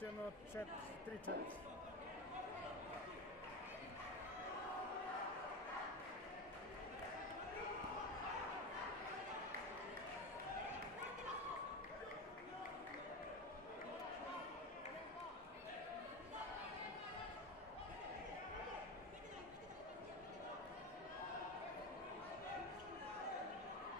się no przed triczet.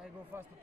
Hij wil vast op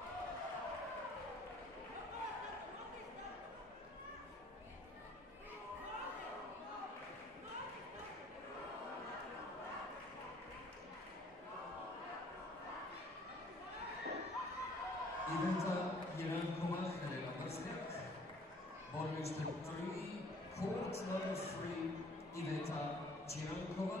3, court number 3, Iveta Jerankova.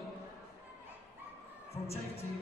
From Czech team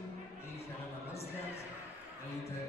Helena Brzniak, Elite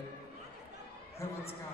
Hrvatska.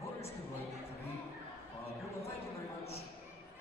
Ballmeister broj 3, hvala thank you very much.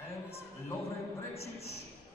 And Lovren Brečić,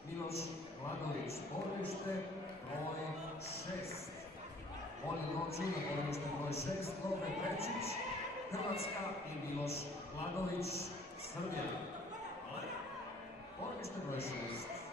Miloš Vladović, Ballmeister broj 6. Molim noću na borilište broj 6, Lovre Pečić, Hrvatska i Miloš Vladović, Srbija. Borilište broj 6.